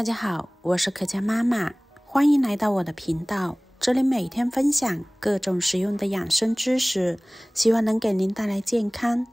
大家好，我是可佳妈妈，欢迎来到我的频道。这里每天分享各种实用的养生知识，希望能给您带来健康。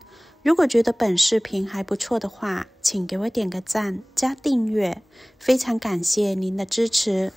如果觉得本视频还不错的话，请给我点个赞加订阅，非常感谢您的支持。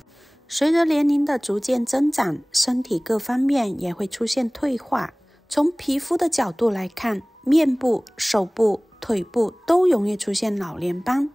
随着年龄的逐渐增长，身体各方面也会出现退化。从皮肤的角度来看，面部、手部、腿部都容易出现老年斑，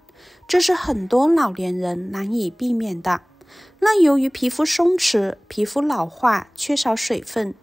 这是很多老年人难以避免的。那由于皮肤松弛、皮肤老化、缺少水分、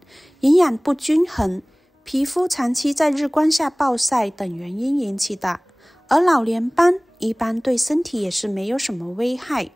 营养不均衡、皮肤长期在日光下暴晒等原因引起的。而老年斑一般对身体也是没有什么危害，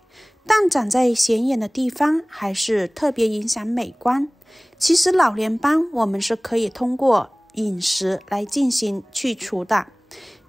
但长在显眼的地方还是特别影响美观。其实老年斑我们是可以通过饮食来进行去除的。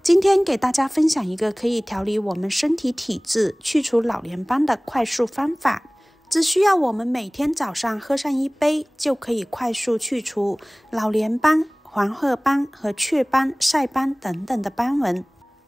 今天给大家分享一个可以调理我们身体体质、去除老年斑的快速方法，只需要我们每天早上喝上一杯，就可以快速去除老年斑、黄褐斑和雀斑、晒斑等等的斑纹。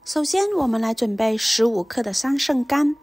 首先，我们来准备十五克的桑葚干。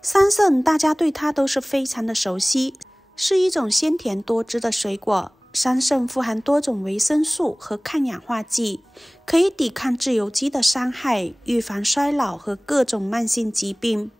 桑葚大家对它都是非常的熟悉，是一种鲜甜多汁的水果。桑葚富含多种维生素和抗氧化剂，可以抵抗自由基的伤害，预防衰老和各种慢性疾病。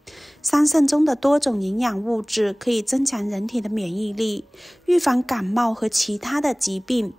桑葚中的多种营养物质可以增强人体的免疫力，预防感冒和其他的疾病。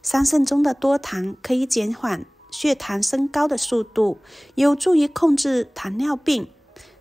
桑葚中的多糖可以减缓血糖升高的速度，有助于控制糖尿病。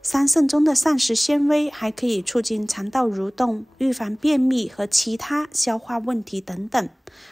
桑葚中的膳食纤维还可以促进肠道蠕动，预防便秘和其他消化问题等等，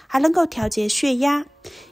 还能够调节血压。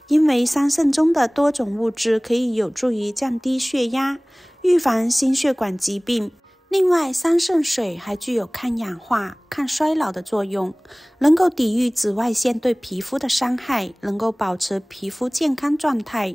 因为桑葚中的多种物质可以有助于降低血压，预防心血管疾病。另外，桑葚水还具有抗氧化、抗衰老的作用，能够抵御紫外线对皮肤的伤害，能够保持皮肤健康状态。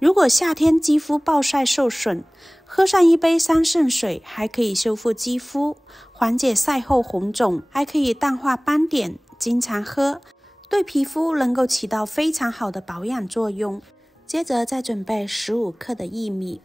如果夏天肌肤暴晒受损，喝上一杯桑葚水，还可以修复肌肤，缓解晒后红肿，还可以淡化斑点。经常喝，对皮肤能够起到非常好的保养作用。接着再准备十五克的薏米。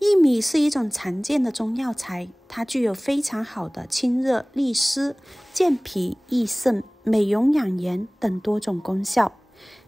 薏米是一种常见的中药材，它具有非常好的清热利湿、健脾益肾、美容养颜等多种功效。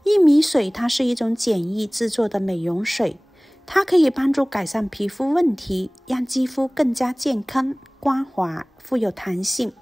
薏米水它是一种简易制作的美容水。它可以帮助改善皮肤问题，让肌肤更加健康、光滑、富有弹性。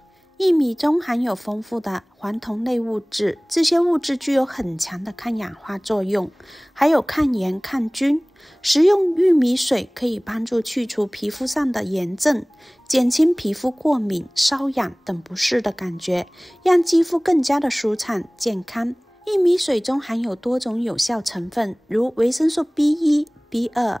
薏米中含有丰富的黄酮类物质，这些物质具有很强的抗氧化作用，还有抗炎抗菌。食用玉米水可以帮助去除皮肤上的炎症，减轻皮肤过敏、瘙痒等不适的感觉，让肌肤更加的舒畅健康。薏米水中含有多种有效成分，如维生素 B 一。B 二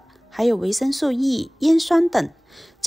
还有维生素 E、烟酸等，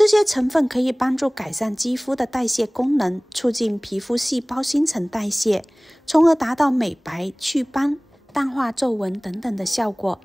这些成分可以帮助改善肌肤的代谢功能，促进皮肤细胞新陈代谢，从而达到美白、祛斑、淡化皱纹等等的效果。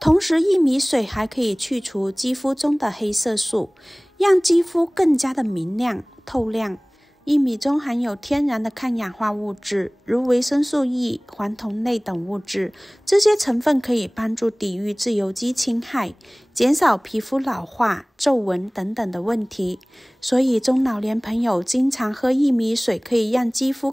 同时，薏米水还可以去除肌肤中的黑色素，让肌肤更加的明亮透亮。薏米中含有天然的抗氧化物质，如维生素 E、黄酮类等物质。这些成分可以帮助抵御自由基侵害，减少皮肤老化、皱纹等等的问题。所以，中老年朋友经常喝薏米水，可以让肌肤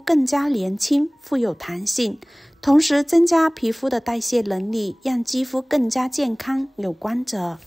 更加年轻、富有弹性，同时增加皮肤的代谢能力，让肌肤更加健康有光泽。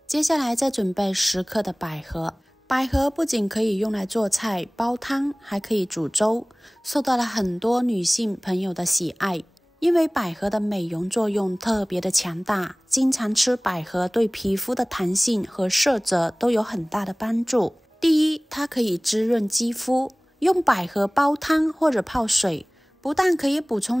接下来再准备十克的百合。百合不仅可以用来做菜、煲汤，还可以煮粥，受到了很多女性朋友的喜爱。因为百合的美容作用特别的强大，经常吃百合对皮肤的弹性和色泽都有很大的帮助。第一，它可以滋润肌肤，用百合煲汤或者泡水，不但可以补充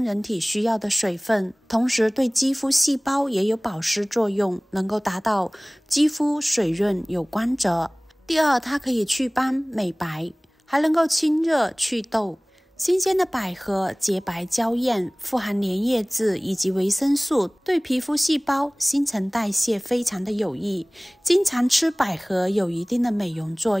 人体需要的水分，同时对肌肤细胞也有保湿作用，能够达到肌肤水润有光泽。第二，它可以祛斑美白，还能够清热祛痘。新鲜的百合洁白娇艳，富含粘液质以及维生素，对皮肤细胞新陈代谢非常的有益。经常吃百合有一定的美容作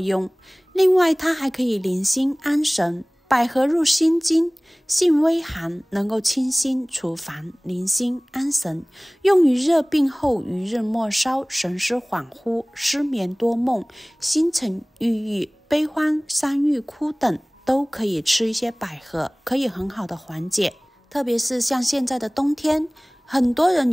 用。另外，它还可以宁心安神，百合入心经，性微寒，能够清心除烦、宁心安神，用于热病后余日末梢、神思恍惚、失眠多梦、心沉郁郁、悲欢伤欲哭等，都可以吃一些百合，可以很好的缓解。特别是像现在的冬天，很多人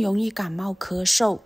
容易感冒咳嗽，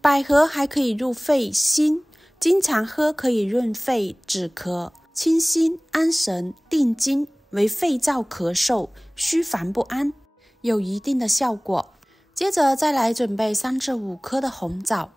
百合还可以入肺心，经常喝可以润肺止咳。清心安神定惊，为肺燥咳嗽、虚烦不安，有一定的效果。接着再来准备三至五颗的红枣，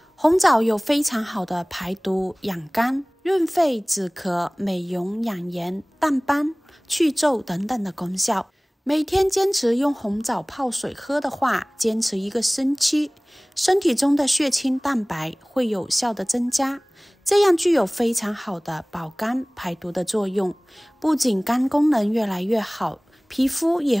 红枣有非常好的排毒、养肝、润肺止咳、美容养颜、淡斑、去皱等等的功效。每天坚持用红枣泡水喝的话，坚持一个星期，身体中的血清蛋白会有效的增加，这样具有非常好的保肝排毒的作用。不仅肝功能越来越好，皮肤也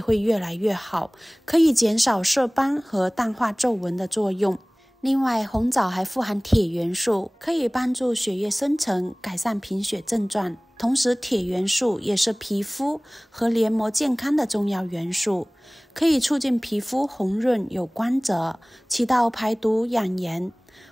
会越来越好，可以减少色斑和淡化皱纹的作用。另外，红枣还富含铁元素，可以帮助血液生成，改善贫血症状。同时，铁元素也是皮肤和黏膜健康的重要元素，可以促进皮肤红润有光泽，起到排毒养颜。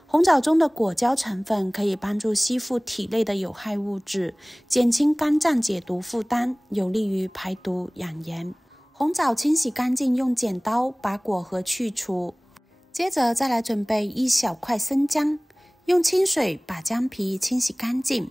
红枣中的果胶成分可以帮助吸附体内的有害物质，减轻肝脏解毒负担，有利于排毒养颜。红枣清洗干净，用剪刀把果核去除。接着再来准备一小块生姜，用清水把姜皮清洗干净。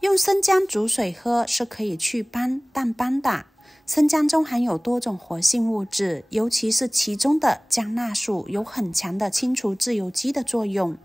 用生姜煮水喝是可以祛斑淡斑的。生姜中含有多种活性物质，尤其是其中的姜辣素有很强的清除自由基的作用，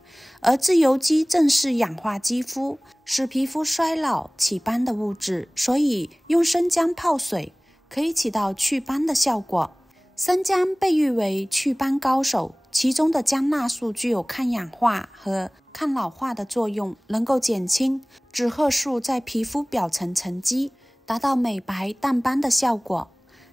而自由基正是氧化肌肤、使皮肤衰老起斑的物质，所以用生姜泡水可以起到祛斑的效果。生姜被誉为祛斑高手，其中的姜辣素具有抗氧化和抗老化的作用，能够减轻脂褐素在皮肤表层沉积，达到美白淡斑的效果。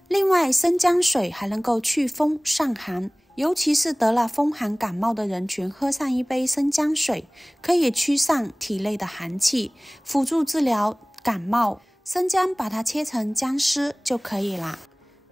另外，生姜水还能够祛风散寒，尤其是得了风寒感冒的人群，喝上一杯生姜水，可以驱散体内的寒气，辅助治疗感冒。生姜把它切成姜丝就可以了。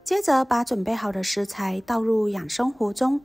接着把准备好的食材倒入养生壶中，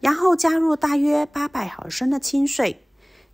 然后加入大约八百毫升的清水。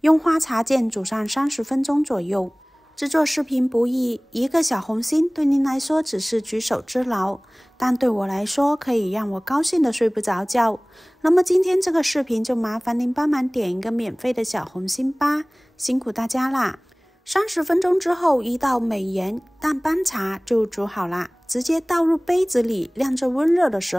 用花茶键煮上三十分钟左右。制作视频不易，一个小红心对您来说只是举手之劳，但对我来说可以让我高兴的睡不着觉。那么今天这个视频就麻烦您帮忙点一个免费的小红心吧，辛苦大家啦！三十分钟之后，一道美颜淡斑茶就煮好啦，直接倒入杯子里，晾至温热的时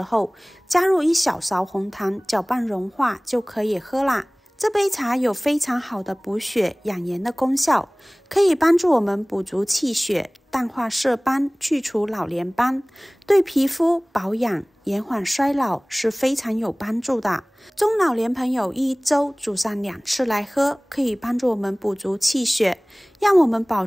候，加入一小勺红糖，搅拌融化就可以喝啦。这杯茶有非常好的补血养颜的功效，可以帮助我们补足气血，淡化色斑，去除老年斑，对皮肤保养、延缓衰老是非常有帮助的。中老年朋友一周煮上两次来喝，可以帮助我们补足气血，让我们保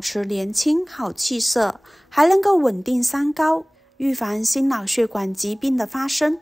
持年轻好气色，还能够稳定三高，预防心脑血管疾病的发生。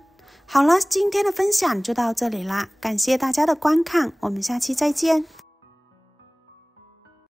好了，今天的分享就到这里啦，感谢大家的观看，我们下期再见。